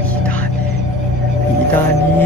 ผีตานีผีตานี้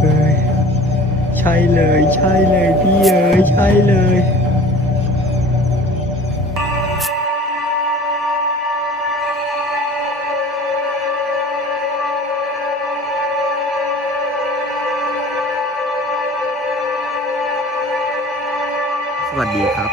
เอ้ยใช่เลย ใช่เลยพี่เอ้ยใช่เลย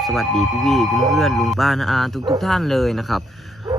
สวัสดีพี่พี่เพื่อนเพื่อนๆลุงป้านาอาทุกทุกๆท่านเลยนะครับ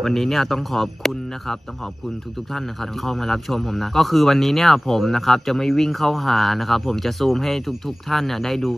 วันนี้เนี่ยต้องขอบคุณนะครับ ต้องขอบคุณทุกทุกๆท่านนะครับที่เข้ามารับชมผมนะ ก็คือวันนี้เนี่ยผมนะครับจะไม่วิ่งเข้าหานะครับ ผมจะซูมให้ทุกทุกๆท่านเนี่ยได้ดู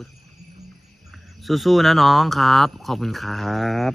สู้ๆนะน้องครับ ขอบคุณครับ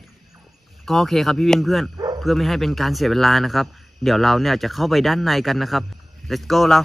ก็โอเคครับพี่เพื่อนเพื่อไม่ให้เป็นการเสียเวลานะครับ เดี๋ยวเราเนี่ยจะเข้าไปด้านในกันนะครับ let's go เรา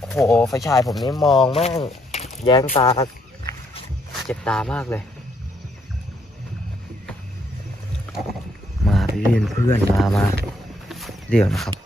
โอ้โหไฟฉายผมนี่มองมากแย้งตาเจ็บตามากเลย มาเพื่อนเพื่อนมามาเดี๋ยวนะครับ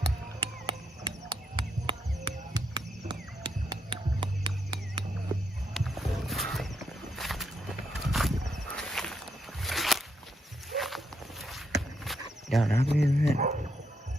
เดี๋ยวนะเพื่อนเพื่อน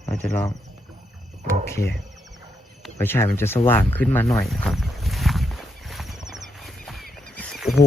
เราจะลอง โอเคไฟฉายมันจะสว่างขึ้นมาหน่อยนะครับ โอ้โห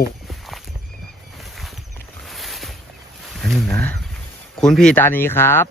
อันนึงนะ คุณพี่ตานีครับ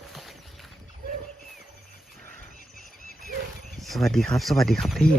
สวัสดีครับ สวัสดีครับพี่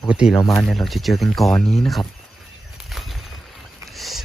ปกติเรามาเนี่ย เราจะเจอกันก่อนนี้นะครับ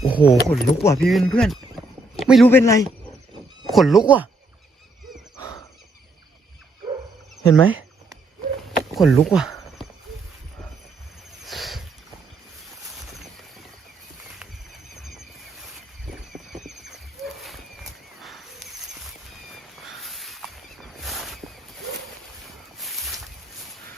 โอ้โห ขนลุกว่ะพี่เพื่อน ไม่รู้เป็นไร ขนลุกว่ะ เห็นไหม ขนลุกว่ะ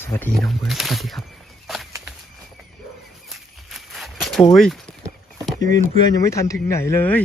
สวัสดีน้องเบิร์ดสวัสดีครับโอ้ยพี่วินเพื่อนยังไม่ทันถึงไหนเลย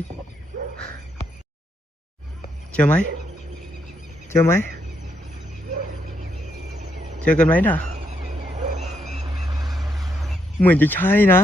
เจอไหม เจอไหม เจอกันไหมนะเหมือนจะใช่นะ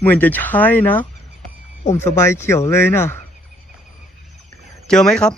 เหมือนจะใช่นะผมสบายเขียวเลยนะเจอไหมครับ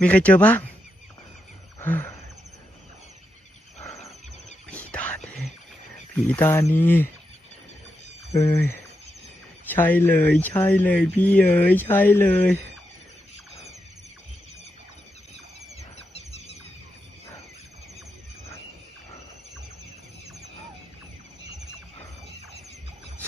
มีใครเจอบ้างผีตานี้ผีตานี้เอ้ย ใช่เลย ใช่เลยพี่เอ๋ยใช่เลย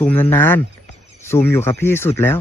ซูมนานๆ ซูมอยู่ครับพี่สุดแล้ว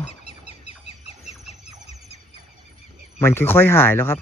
มันค่อยๆหายแล้วครับ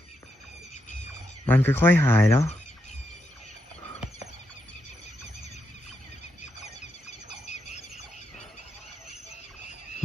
มันค่อยๆหายแล้ว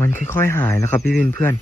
มันค่อยๆหายแล้วครับพี่วินเพื่อน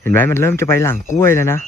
เห็นไหมมันเริ่มจะไปหลังกล้วยแล้วนะ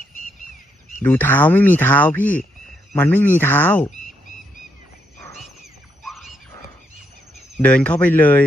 ดูเท้าไม่มีเท้าพี่ มันไม่มีเท้า เดินเข้าไปเลย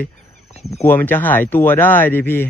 ผมกลัวมันจะหายตัวได้ดิพี่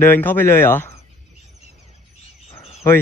เดินเข้าไปเลยเหรอ เฮ้ย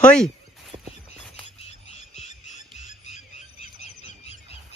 เฮ้ย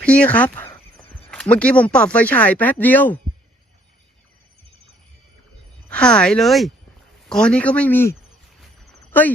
พี่ครับ เมื่อกี้ผมปรับไฟฉายแป๊บเดียว หายเลย ก่อนนี้ก็ไม่มี เฮ้ย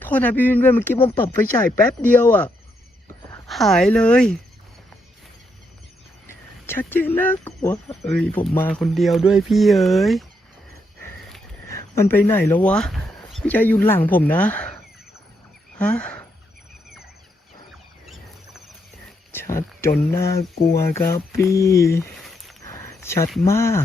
โทษนะพี่วินเวยเมื่อกี้ผมปรับไฟฉายแป๊บเดียวอะ่ะ หายเลย ชัดเจนน่ากลัว เอ้ยผมมาคนเดียวด้วยพี่เอ้ย มันไปไหนแล้ววะไม่ใช่อยู่หลังผมนะ ฮะ ชัดจนน่ากลัวครับพี่ ชัดมาก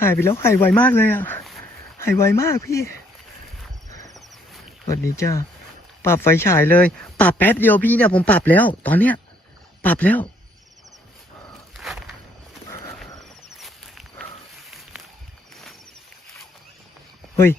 หายไปแล้วหายไวมากเลยอะ หายไวมากพี่สวัสดีจ้า ปรับไฟฉายเลย ปรับแป๊บเดียวพี่เนี่ยผมปรับแล้ว ตอนเนี้ย ปรับแล้ว เฮ้ย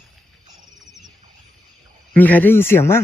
มีใครได้ยินเสียงมั่ง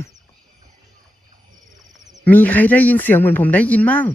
มีใครได้ยินเสียงเหมือนผมได้ยินมั่ง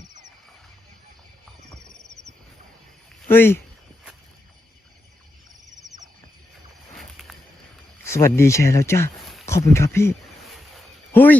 เฮ้ย สวัสดีแชร์แล้วจ้าขอบคุณครับพี่เฮ้ย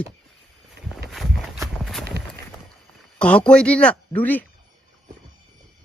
กอกล้วยดิ้นอะดูดิ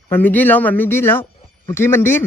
มันมีดิ้นแล้วมันมีดิ้นแล้ว เมื่อกี้มันดิ้น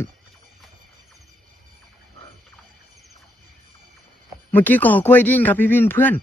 เมื่อกี้กอกล้วยดิ้นครับพี่พินเพื่อน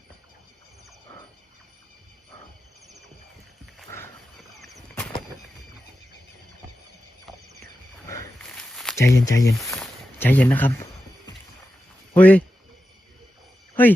ใจเย็นใจเย็นใจเย็นนะครับ เฮ้ย เฮ้ย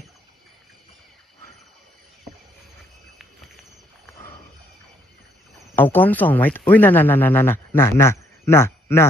เอากล้องส่องไว้เฮ้ยน่ะน่ะน่ะน่ะน่ะน่ะน่ะน่ะน่ะน่ะ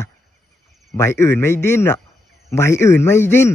ใบอื่นไม่ดิ้นอะ ใบอื่นไม่ดิ้น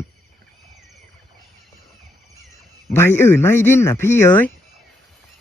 ใบอื่นไม่ดิ้นอะ พี่เอ้ย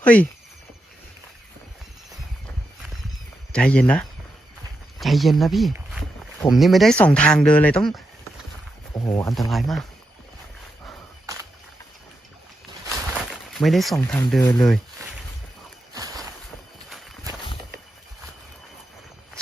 เฮ้ย ใจเย็นนะ ใจเย็นนะพี่ ผมนี่ไม่ได้ส่องทางเดินเลยต้อง โอ้โห อันตรายมาก ไม่ได้ส่องทางเดินเลย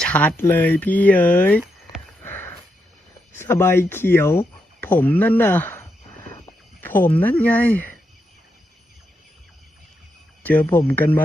ชัดเลยพี่เอ้ยสบายเขียว ผมนั่นน่ะ ผมนั่นไง เจอผมกันไหม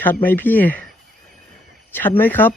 ชัดไหมพี่ ชัดไหมครับ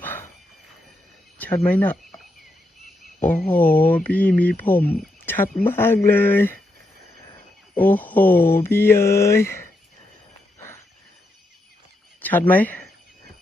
ชัดไหมน่ะ โอ้โห พี่มีผมชัดมากเลย โอ้โห พี่เอ้ย ชัดไหม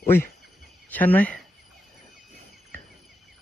อุ้ย ชัดไหม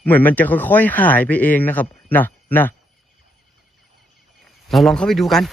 เหมือนมันจะค่อยๆ หายไปเองนะครับ น่ะน่ะเราลองเข้าไปดูกัน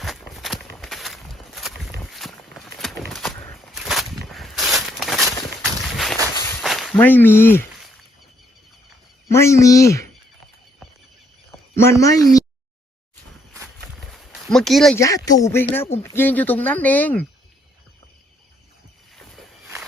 ไม่มี ไม่มี มันไม่มี เมื่อกี้ระยะจูบเองนะผมยืนอยู่ตรงนั้นเอง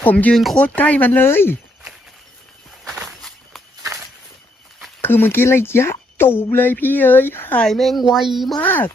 ผมยืนโคตรใกล้มันเลย คือเมื่อกี้ระยะจูบเลยพี่เอ้ยหายแม่งไวมาก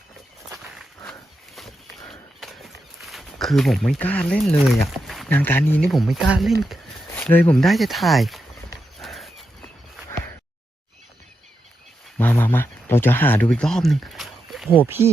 คือผมไม่กล้าเล่นเลยอะงานการนี้นี่ผมไม่กล้าเล่น เลยผมได้จะถ่าย มามามาเราจะหาดูอีกรอบหนึ่งโหพี่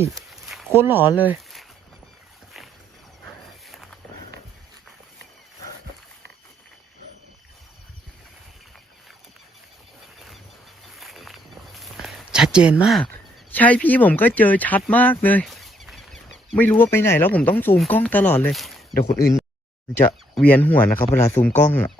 โคตรหลอนเลย ชัดเจนมาก ใช่พี่ผมก็เจอชัดมากเลย ไม่รู้ว่าไปไหนแล้วผมต้องซูมกล้องตลอดเลย เดี๋ยวคนอื่นจะเวียนหัวนะครับ เวลาซูมกล้องอะ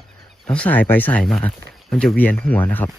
แล้วสายไปสายมา มันจะเวียนหัวนะครับ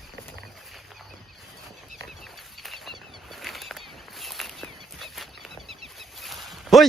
เฮ้ย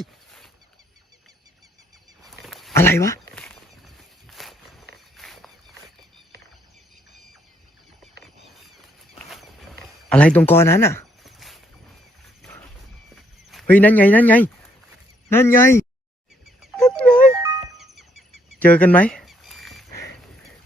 อะไรวะ อะไรตรงกอนั้นอะ เฮ้ย นั่นไง นั่นไง นั่นไง นั่นไง เจอกันไหม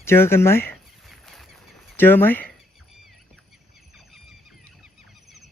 เจอกันไหม เจอไหม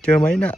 เจอไหมน่ะ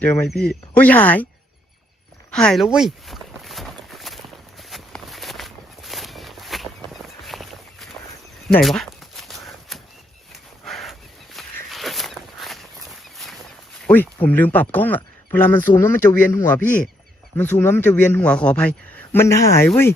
เจอไหมพี่เฮ้ยหาย หายแล้วเว้ยไหนวะ อุ้ย ผมลืมปรับกล้องอะเวลามันซูมแล้วมันจะเวียนหัวพี่ มันซูมแล้วมันจะเวียนหัวขออภัย มันหายเว้ย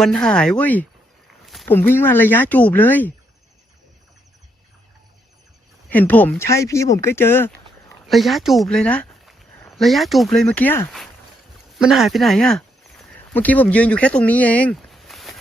มันหายเว้ย ผมวิ่งมาระยะจูบเลย เห็นผมใช่พี่ผมก็เจอ ระยะจูบเลยนะ ระยะจูบเลยเมื่อกี้ มันหายไปไหนอะเมื่อกี้ผมยืนอยู่แค่ตรงนี้เอง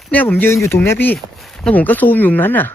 เนี่ยผมยืนอยู่ตรงเนี้ยพี่ แล้วผมก็ซูมอยู่นั้นอะ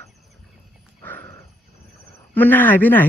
มันหายไปไหน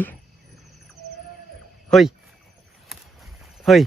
เฮ้ย เฮ้ย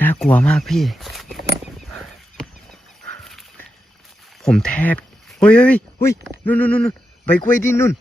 น่ากลัวมากพี่ ผมแทบ เฮ้ยเฮ้ยเฮ้ยนู่นนู่นนู่นใบกล้วยดิ้นนู่น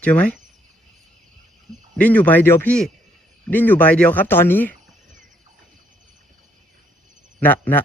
เจอไหม ดิ้นอยู่ใบเดียวพี่ ดิ้นอยู่ใบเดียวครับตอนนี้ น่ะน่ะ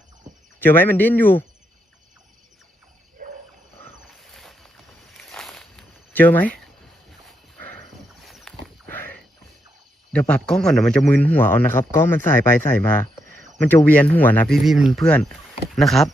เจอไหมมันดิ้นอยู่ เจอไหม เดี๋ยวปรับกล้องก่อนเดี๋ยวมันจะมึนหัวเอานะครับกล้องมันสายไปสายมา มันจะเวียนหัวนะพี่พี่เพื่อนๆนะครับ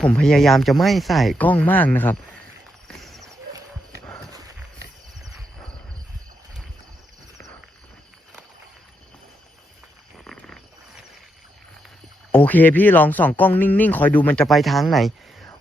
ผมพยายามจะไม่ใส่กล้องมากนะครับ โอเค พี่ลองส่องกล้องนิ่งๆ คอยดูมันจะไปทางไหน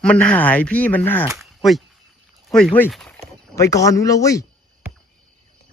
มันหายพี่มันหายเฮ้ยเฮ้ยเฮ้ยไปกอนู้นแล้วเว้ย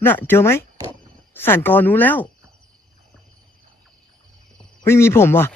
น่ะ เจอไหมสั่นกอนนู้นแล้วเฮ้ยมีผมว่ะ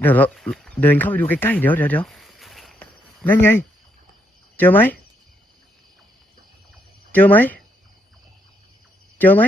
เดี๋ยวเราเดินเข้าไปดูใกล้ๆเดี๋ยวเดี๋ยวเดี๋ยวนั่นไง เจอไหม เจอไหม เจอไหม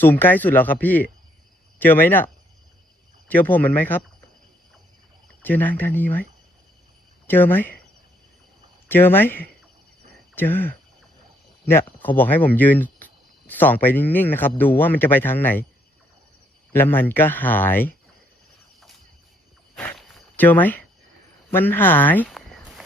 ซูมใกล้สุดแล้วครับพี่ เจอไหมน่ะ เจอผมมันไหมครับ เจอนางตานีไหม เจอไหม เจอไหม เจอ เนี่ย เขาบอกให้ผมยืนส่องไปนิ่งๆนะครับ ดูว่ามันจะไปทางไหน แล้วมันก็หาย เจอไหม มันหาย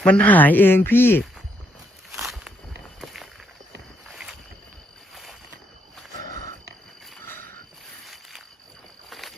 มันหายเองพี่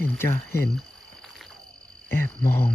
ห็นจะเห็น แอบมอง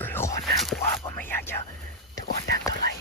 คือโคนน่ากลัวผมไม่อยากจะตะโกนดังเท่าไหร่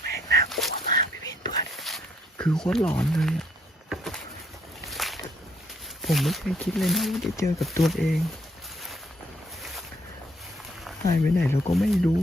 แม่งน่ากลัวมากพี่เพื่อนเพื่อนคือโคตรหลอนเลยอะผมไม่เคยคิดเลยนะว่าจะเจอกับตัวเองหายไปไหนเราก็ไม่รู้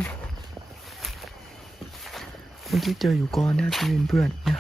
เมื่อกี้เจออยู่ก่อนเนี่ยพี่เพื่อนเนี่ย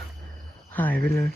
หายไปเลย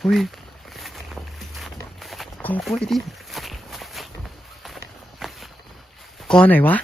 เฮ้ยขอกล้วยดิกอไหนวะ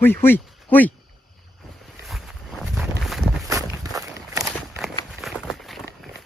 หุยหุยหุย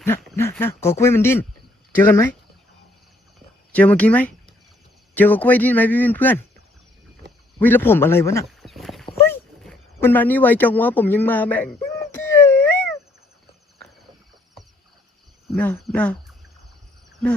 น่ะน่ะน่ะกอกล้วยมันดิ้น เจอกันไหม เจอเมื่อกี้ไหม เจอกอกล้วยดิ้นไหมพี่เพื่อนๆวิแล้วผมอะไรวะน่ะเฮ้ย มันมานี่ไวจังวะผมยังมาแบ่งเพิ่งเกี้น่ะน่ะน่ะ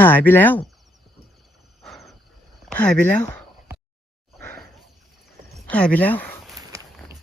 หายไปแล้ว หายไปแล้ว หายไปแล้ว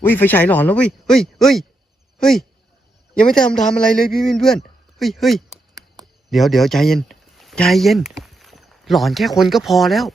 อุ้ยไฟฉายหลอนแล้วเว้ยเฮ้ยเฮ้ยเฮ้ยยังไม่ทำทำอะไรเลยพี่เพื่อนเฮ้ยเฮ้ยเดี๋ยวเดี๋ยวใจเย็น ใจเย็น หลอนแค่คนก็พอแล้ว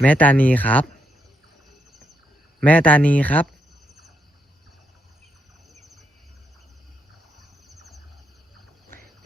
แม่ตานีครับ แม่ตานีครับ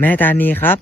แม่ตานีครับ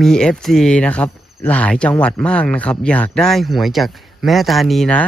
มีเอฟซีนะครับ หลายจังหวัดมากนะครับ อยากได้หวยจากแม่ตานีนะ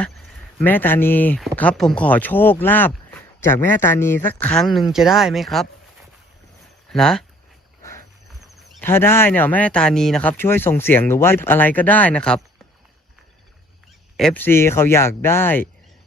แม่ตานีครับ ผมขอโชคลาภจากแม่ตานีสักครั้งหนึ่งจะได้ไหมครับ นะ ถ้าได้เนี่ยแม่ตานีนะครับ ช่วยส่งเสียงหรือว่าอะไรก็ได้นะครับ FC เขาอยากได้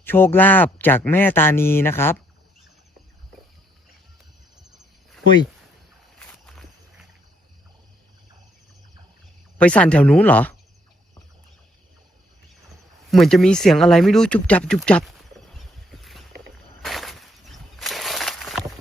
โชคลาภจากแม่ตานีนะครับ หุย ไปสั่นแถวนู้นเหรอ เหมือนจะมีเสียงอะไรไม่รู้จุบจับ จุบจับ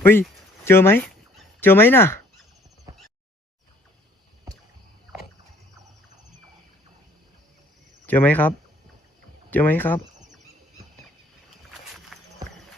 เฮ้ย เจอไหม เจอไหมน่ะ เจอไหมครับ เจอไหมครับ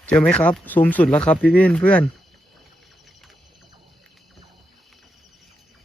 เจอไหมครับ ซูมสุดแล้วครับพี่พี่เพื่อน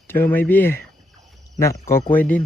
เจอไหมพี่ น่ะกอกล้วยดิน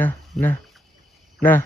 นะนะนะ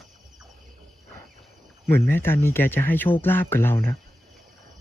เหมือนแม่ตานีแกจะให้โชคลาภกับเรานะ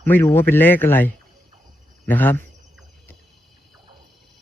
ไม่รู้ว่าเป็นเลขอะไรนะครับ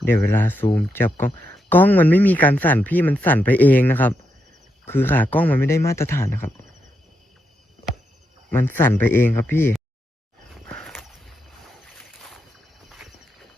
เดี๋ยวเวลาซูมจับกล้องกล้องมันไม่มีการสั่นพี่มันสั่นไปเองนะครับ คือขากล้องมันไม่ได้มาตรฐานนะครับ มันสั่นไปเองครับพี่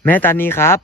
แม่ตานีครับ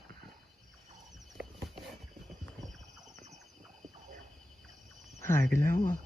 หายไปแล้วอะ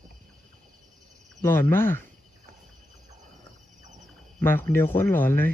หลอนมาก มาคนเดียวโคตรหลอนเลย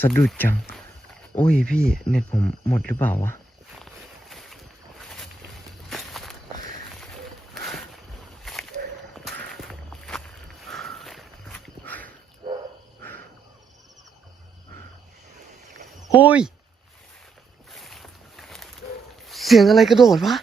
สะดุดจัง โอ้ยพี่เน็ตผมหมดหรือเปล่าวะ โอ้ย เสียงอะไรกระโดดวะ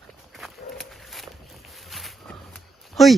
เฮ้ย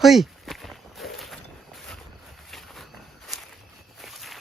เฮ้ย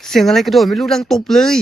เสียงอะไรกระโดดไม่รู้ดังตุบเลย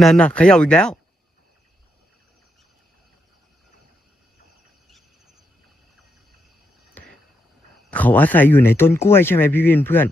นั่นน่ะเขย่าอีกแล้ว เขาอาศัยอยู่ในต้นกล้วยใช่ไหมพี่วินเพื่อน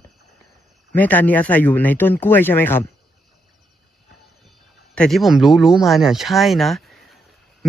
แม่ตานีอาศัยอยู่ในต้นกล้วยใช่ไหมครับ แต่ที่ผมรู้รู้มาเนี่ย ใช่นะ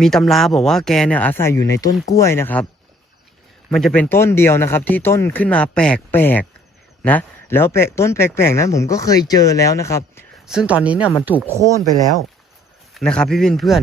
มีตำราบอกว่าแกเนี่ย อาศัยอยู่ในต้นกล้วยนะครับ มันจะเป็นต้นเดียวนะครับ ที่ต้นขึ้นมาแปลกๆนะ แล้วแปลกต้นแปลกๆนั้นผมก็เคยเจอแล้วนะครับ ซึ่งตอนนี้เนี่ยมันถูกโค่นไปแล้วนะครับ พี่วินเพื่อน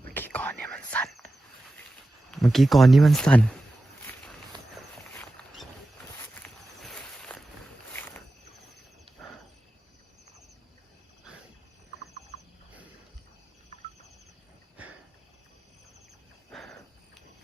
เมื่อกี้ก่อนเนี่ยมันสั่น เมื่อกี้ก่อนนี้มันสั่น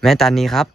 แม่ตานีครับ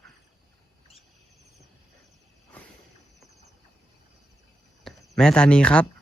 แม่ตานีครับ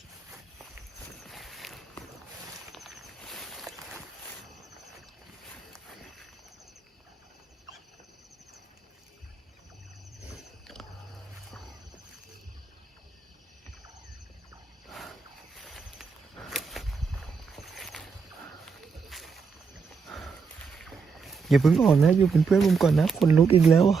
อย่าเพิ่งออกนะ อยู่เป็นเพื่อนผมก่อนนะขนลุกอีกแล้วอะ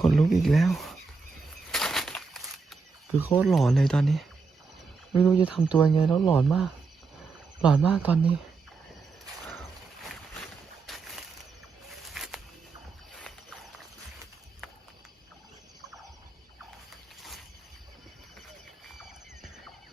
ขนลุกอีกแล้ว คือโคตรหลอนเลยตอนนี้ ไม่รู้จะทำตัวยังไงแล้วหลอนมาก หลอนมากตอนนี้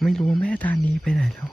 ไม่รู้แม่ตานีไปไหนแล้ว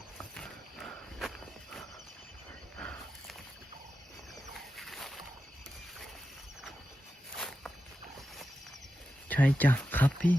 ใช่จ้ะครับพี่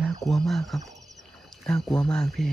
น่ากลัวมากครับ น่ากลัวมากพี่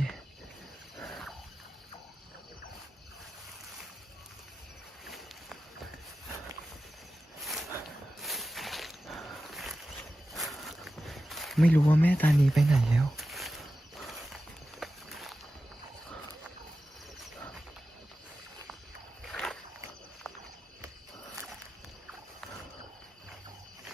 ไม่รู้ว่าแม่ตานีไปไหนแล้ว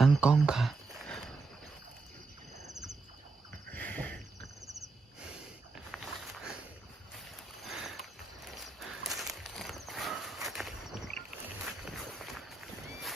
ตั้งกล้องค่ะ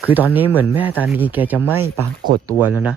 คือตอนนี้เหมือนแม่ตานีแกจะไม่ปรากฏตัวแล้วนะ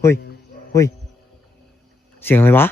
เฮ้ย เฮ้ย เสียงอะไรวะ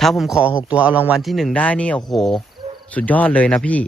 ถ้าผมขอหกตัวเอารางวัลที่หนึ่งได้นี่ โอ้โห สุดยอดเลยนะพี่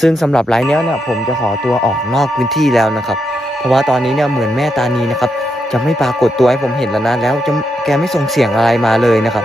ซึ่งสำหรับไลน์เนี้ยเนี่ยผมจะขอตัวออกนอกพื้นที่แล้วนะครับ เพราะว่าตอนนี้เนี่ยเหมือนแม่ตานีนะครับ จะไม่ปรากฏตัวให้ผมเห็นแล้วนะแล้วจะแกไม่ส่งเสียงอะไรมาเลยนะครับ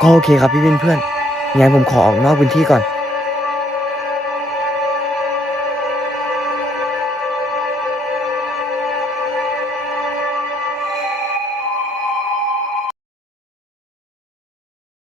ก็โอเคครับพี่วินเพื่อนยังไงผมขอออกนอกพื้นที่ก่อน